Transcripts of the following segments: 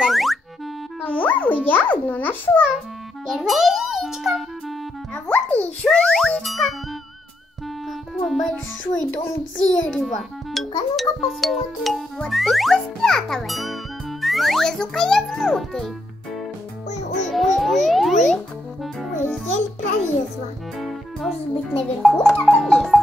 сюрпризами. По-моему, я одно нашла. Первое яичко. А вот и еще яичко. Какой большой дом дерева. Ну-ка, ну-ка, посмотрим. Вот ты спряталась. Залезу-ка я внутрь. Ой, ой, еле пролезла. Может быть, наверху что-то есть?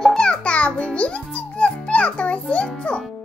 Ребята, а вы видите, где спряталось яйцо?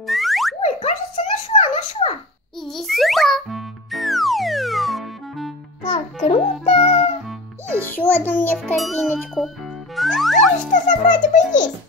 Одну мне в корзиночку. Там тоже что-то вроде бы есть.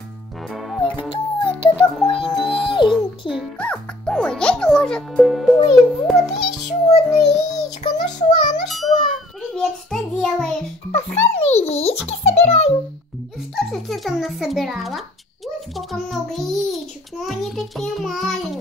Ой, кто это такой миленький? Как кто? Я ежик. Ой, вот еще одно яичко. Нашла, нашла. Привет, что делаешь? Пасхальные яички собираю. И что же ты там насобирала? Ой, сколько много яичек, но они такие маленькие.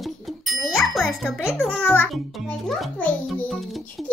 Кое-что придумала. Возьму твои яички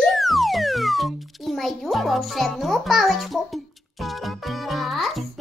и мою волшебную палочку. Раз,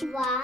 два,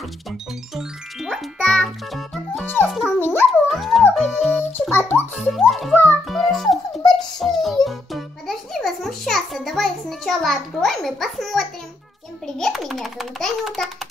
вот так. Ну, честно, у меня было много яичек, а тут всего два. Хорошо, хоть большие. Подожди возмущаться, давай сначала откроем и посмотрим. Всем привет, меня зовут Анюта.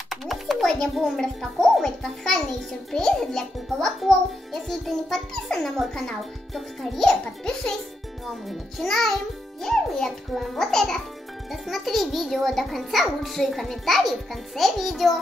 Сегодня будем распаковывать пасхальные сюрпризы для кукол Если ты не подписан на мой канал, то скорее подпишись. Ну а мы начинаем. Первый откроем вот этот. Досмотри видео до конца, лучшие комментарии в конце видео.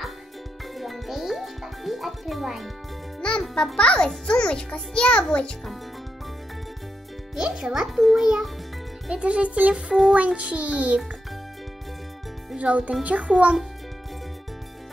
Так, берем яичко и открываем. Нам попалась сумочка с яблочком. Теперь золотое. Это же телефончик. Желтым чехлом.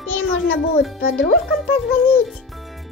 Теперь можно будет подружкам позвонить.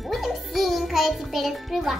Будем синенькое теперь открывать.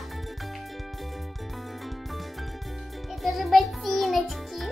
Это же ботиночки.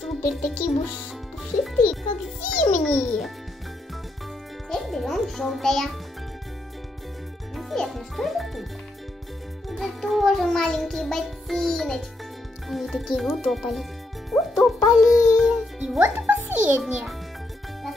Супер, такие пушистые, как зимние. Теперь берем желтое. Интересно, что это тут? Это тоже маленькие ботиночки. Они такие утопали. Утопали. И вот и последнее.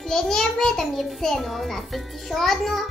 Последнее в этом яйце, но у нас есть еще одно.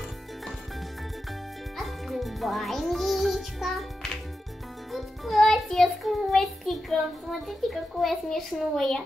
Открываем яичко. Тут платье с хвостиком. Смотрите, какое смешное.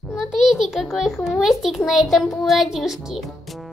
Смотрите, какой хвостик на этом платьюшке.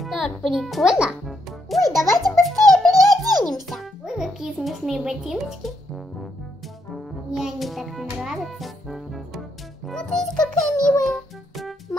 Так, прикольно. Ой, давайте быстрее переоденемся. Ой, какие смешные ботиночки. Мне они так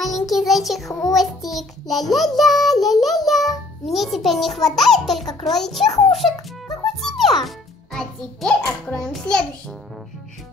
Маленький зайчик хвостик. Ля-ля-ля, ля-ля-ля. Мне теперь не хватает только кроличьих ушек, как у тебя. А теперь откроем следующий.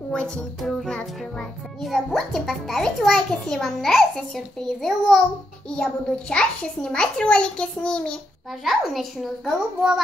Очень трудно открывается. Не забудьте поставить лайк, если вам нравятся сюрпризы Лол. И я буду чаще снимать ролики с ними. Пожалуй, начну с голубого.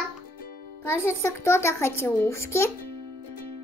Кажется, кто-то хотел ушки.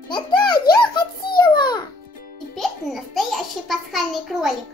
Да-да, я хотела. Теперь ты настоящий пасхальный кролик.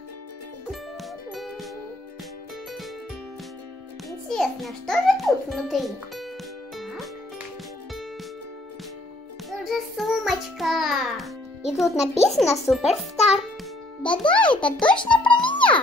Внутри? Так. Тут же сумочка. И тут написано Суперстар. Да-да, это точно про меня.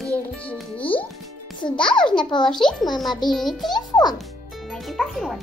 Держи. Сюда нужно положить мой мобильный телефон. Давайте посмотрим.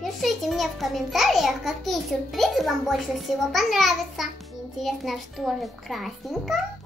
Пишите мне в комментариях, какие сюрпризы вам больше всего понравятся. Интересно, что же в красненьком?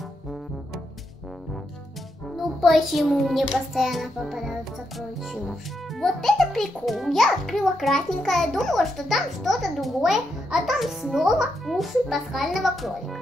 Почему мне постоянно попадаются кроличьи уши? Вот это прикол. Я открыла красненькое, думала, что там что-то другое, а там снова уши пасхального кролика.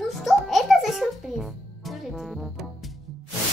Ну что это за сюрприз? Скажите, ребята.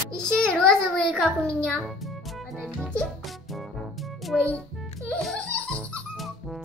Еще и розовые, как у меня. Подождите. Ой.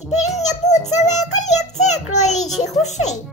Теперь у меня будет целая коллекция кроличьих ушей.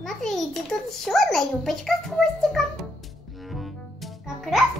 Смотрите, тут еще одна юбочка с хвостиком.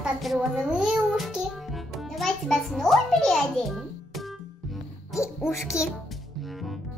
Под розовые ушки. Давай тебя снова переоденем. И ушки.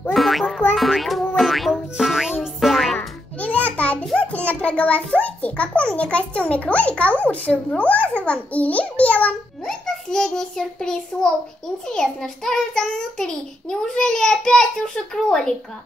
Ой, какой классный кролик получился. Ребята, обязательно проголосуйте, в каком мне костюме кролика лучше, в розовом или в белом. Ну и последний сюрприз, Лол. Интересно, что же там внутри? Неужели опять уши кролика?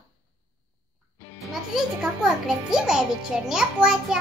Смотрите, какое красивое вечернее платье.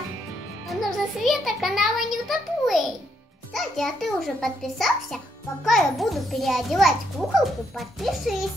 Оно же Света канала Ньюта Плей. Кстати, а ты уже подписался? Пока я буду переодевать куколку, подпишись,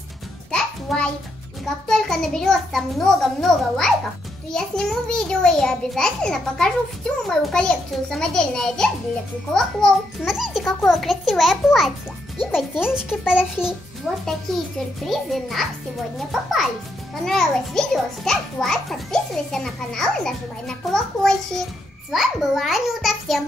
ставь лайк. И как только наберется много-много лайков, то я сниму видео и обязательно покажу всю мою коллекцию самодельной одежды для куколок Лол. Смотрите, какое красивое платье. И ботиночки подошли. Вот такие сюрпризы нам сегодня попались. Понравилось видео? Ставь лайк, подписывайся на канал и нажимай на колокольчик. С вами была Анюта. Всем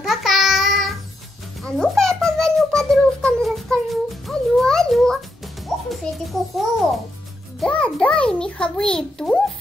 пока! А ну-ка я позвоню подружкам и расскажу. Алло, алло. Эти куколки. Да, да, и меховые туфельки,